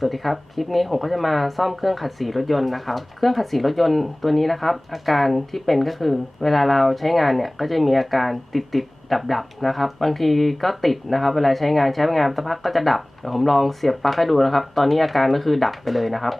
สวัสดีครับ คลิปนี้ผมก็จะมาซ่อมเครื่องขัดสีรถยนต์นะครับ เครื่องขัดสีรถยนต์ตัวนี้นะครับ อาการที่เป็นก็คือ เวลาเราใช้งานเนี่ยก็จะมีอาการติดติดดับดับนะครับ บางทีก็ติดนะครับ เวลาใช้งานใช้งานสักพักก็จะดับ เดี๋ยวผมลองเสียบปลั๊กให้ดูนะครับ ตอนนี้อาการก็คือดับไปเลยนะครับ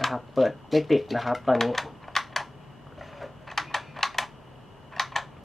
นะครับ เปิดไม่ติดนะครับ ตอนนี้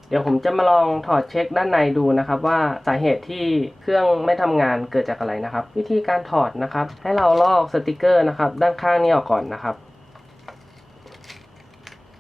เดี๋ยวผมจะมาลองถอดเช็คด้านในดูนะครับว่าสาเหตุที่เครื่องไม่ทำงานเกิดจากอะไรนะครับ วิธีการถอดนะครับ ให้เราลอกสติกเกอร์นะครับ ด้านข้างนี้ออกก่อนนะครับ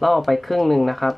ลอกออกไปครึ่งหนึ่งนะครับ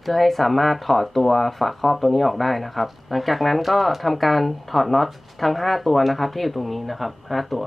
เพื่อให้สามารถถอดตัวฝาครอบตัวนี้ออกได้นะครับ หลังจากนั้นก็ทำการถอดน็อตทั้ง 5 ตัวนะครับ ที่อยู่ตรงนี้นะครับ 5 ตัว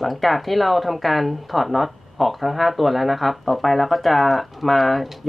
หลังจากที่เราทำการถอดน็อตออกทั้ง 5 ตัวแล้วนะครับ ต่อไปเราก็จะมา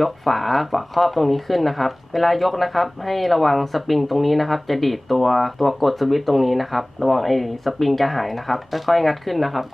ยกฝาฝาครอบตรงนี้ขึ้นนะครับ เวลายกนะครับให้ระวังสปริงตรงนี้นะครับ จะดีดตัวตัวกดสวิตช์ตรงนี้นะครับ ระวังไอ้สปริงจะหายนะครับ ค่อยๆงัดขึ้นนะครับ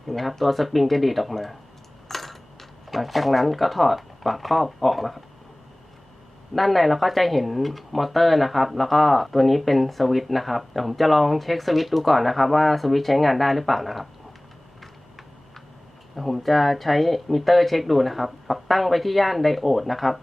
เห็นไหมครับตัวสปริงจะดีดออกมา หลังจากนั้นก็ถอดฝาครอบออกนะครับ ด้านในเราก็จะเห็นมอเตอร์นะครับ แล้วก็ตัวนี้เป็นสวิตช์นะครับ เดี๋ยวผมจะลองเช็คสวิตช์ดูก่อนนะครับ ว่าสวิตช์ใช้งานได้หรือเปล่านะครับเดี๋ยวผมจะใช้มิเตอร์เช็คดูนะครับ ปรับตั้งไปที่ย่านไดโอดนะครับ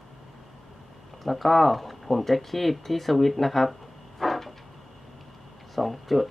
แล้วก็ผมจะคีบที่สวิตช์นะครับสองจุด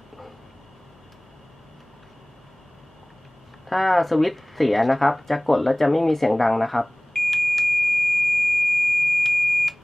ถ้าสวิตช์เสียนะครับ จะกดแล้วจะไม่มีเสียงดังนะครับ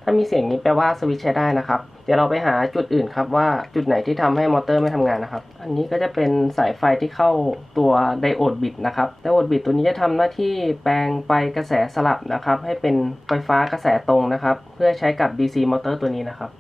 ถ้ามีเสียงนี้แปลว่าสวิตช์ใช้ได้นะครับ เดี๋ยวเราไปหาจุดอื่นครับว่าจุดไหนที่ทำให้มอเตอร์ไม่ทำงานนะครับ อันนี้ก็จะเป็นสายไฟที่เข้าตัวไดโอดบิดนะครับ ไดโอดบิดตัวนี้จะทำหน้าที่แปลงไปกระแสสลับนะครับ ให้เป็นไฟฟ้ากระแสตรงนะครับ เพื่อใช้กับ DC มอเตอร์ตัวนี้นะครับ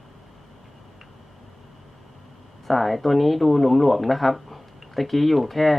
สายตัวนี้ดูหลวมๆนะครับ ตะกี้อยู่แค่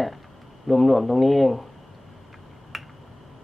หลวมๆตรงนี้เอง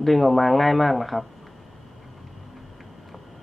ดึงออกมาง่ายมากนะครับ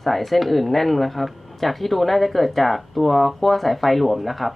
สายเส้นอื่นแน่นนะครับ จากที่ดูน่าจะเกิดจากตัวขั้วสายไฟหลวมนะครับ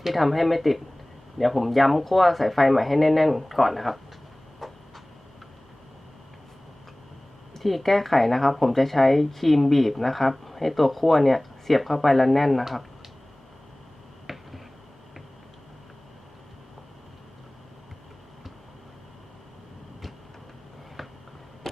ที่ทำให้ไม่ติด เดี๋ยวผมย้ำขั้วสายไฟใหม่ให้แน่น ๆ ก่อนนะครับวิธีแก้ไขนะครับ ผมจะใช้ครีมบีบนะครับ ให้ตัวขั้วเนี่ยเสียบเข้าไปแล้วแน่นนะครับ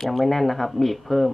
ยังไม่แน่นนะครับ บีบเพิ่ม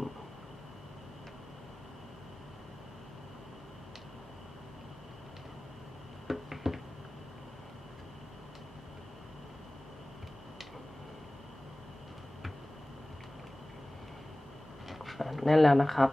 แน่นแล้วนะครับ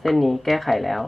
เส้นนี้แก้ไขแล้ว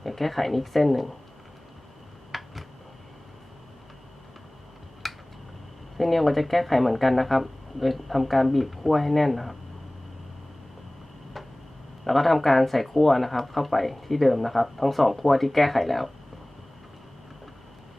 เดี๋ยวแก้ไขนี้กเส้นหนึ่ง เส้นนี้ก็จะแก้ไขเหมือนกันนะครับ โดยทำการบีบขั้วให้แน่นนะครับ แล้วก็ทำการใส่ขั้วนะครับ เข้าไปที่เดิมนะครับ ทั้งสองขั้วที่แก้ไขแล้ว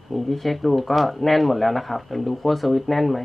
นี่ที่เช็คดูก็แน่นหมดแล้วนะครับผมดูขั้วสวิตช์แน่นไหม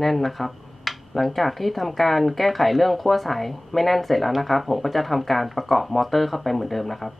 แน่นนะครับ หลังจากที่ทำการแก้ไขเรื่องขั้วสายไม่แน่นเสร็จแล้วนะครับ ผมก็จะทำการประกอบมอเตอร์เข้าไปเหมือนเดิมนะครับ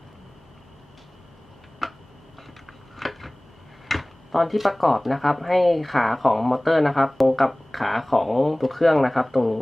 ตอนที่ประกอบนะครับให้ขาของมอเตอร์นะครับ ตรงกับขาของตัวเครื่องนะครับ ตรงนี้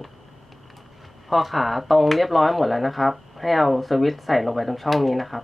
พอขาตรงเรียบร้อยหมดแล้วนะครับ ให้เอาสวิตช์ใส่ลงไปตรงช่องนี้นะครับ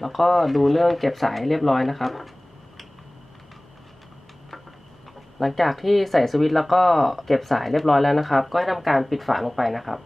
แล้วก็ดูเรื่องเก็บสายเรียบร้อยนะครับ หลังจากที่ใส่สวิตช์แล้วก็เก็บสายเรียบร้อยแล้วนะครับ ก็ให้ทำการปิดฝาลงไปนะครับ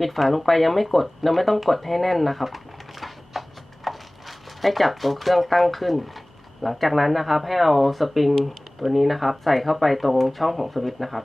ปิดฝาลงไปยังไม่กดยังไม่ต้องกดให้แน่นนะครับ ให้จับตัวเครื่องตั้งขึ้น หลังจากนั้นนะครับให้เอาสปริงตัวนี้นะครับ ใส่เข้าไปตรงช่องของสวิตช์นะครับ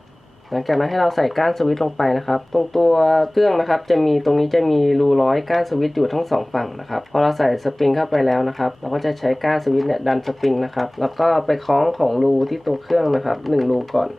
หลังจากนั้นให้เราใส่ก้านสวิตช์ลงไปนะครับ ตรงตัวเครื่องนะครับ จะมีตรงนี้จะมีรูร้อยก้านสวิตช์อยู่ทั้งสองฝั่งนะครับ พอเราใส่สปริงเข้าไปแล้วนะครับ เราก็จะใช้ก้านสวิตช์เนี่ยดันสปริงนะครับ แล้วก็ไปคล้องของรูที่ตัวเครื่องนะครับหนึ่งรูก่อน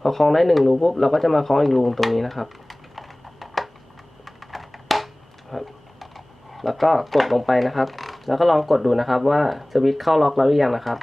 พอคล้องได้หนึ่งรูปุ๊บเราก็จะมาคล้องอีกรูตรงนี้นะครับ แล้วก็กดลงไปนะครับ แล้วก็ลองกดดูนะครับว่าสวิตช์เข้าล็อกแล้วหรือยังนะครับ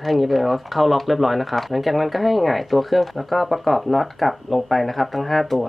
ถ้าอย่างนี้เป็นว่าเข้าล็อกเรียบร้อยนะครับ หลังจากนั้นก็ให้หงายตัวเครื่อง แล้วก็ประกอบน็อตกลับลงไปนะครับ ทั้ง 5 ตัว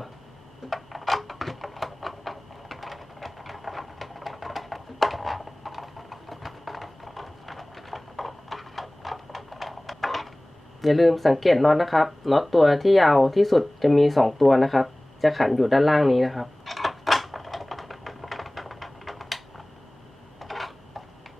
อย่าลืมสังเกตน็อตนะครับน็อตตัวที่ยาวที่สุดจะมี 2 ตัวนะครับ จะขันอยู่ด้านล่างนี้นะครับ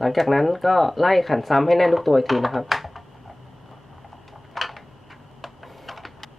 ลังจากนั้นก็ไล่ขันซ้ำให้แน่นทุกตัวอีกทีนะครับ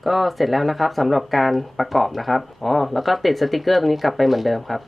ก็เสร็จแล้วนะครับสำหรับการประกอบนะครับอ๋อแล้วก็ติดสติกเกอร์ตัวนี้กลับไปเหมือนเดิมครับ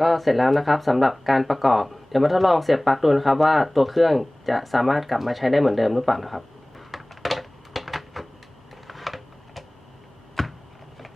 ก็เสร็จแล้วนะครับสำหรับการประกอบ เดี๋ยวมาทดลองเสียบปลั๊กดูนะครับว่าตัวเครื่องจะสามารถกลับมาใช้ได้เหมือนเดิมหรือเปล่านะครับ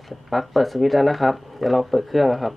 เสียบ ปลั๊กเปิดสวิตช์แล้วนะครับ เดี๋ยวลองเปิดเครื่องนะครับ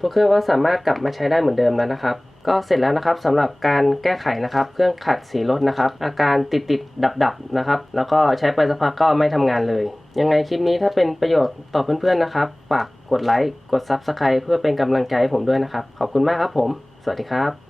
ตัวเครื่องก็สามารถกลับมาใช้ได้เหมือนเดิมแล้วนะครับ ก็เสร็จแล้วนะครับสำหรับการแก้ไขนะครับ เครื่องขัดสีรถนะครับ อาการติดติดดับดับนะครับ แล้วก็ใช้ไปสักพักก็ไม่ทำงานเลย ยังไงคลิปนี้ถ้าเป็นประโยชน์ต่อเพื่อนๆนะครับ ฝากกดไลค์ กด Subscribe เพื่อเป็นกำลังใจให้ผมด้วยนะครับ ขอบคุณมากครับผม สวัสดีครับ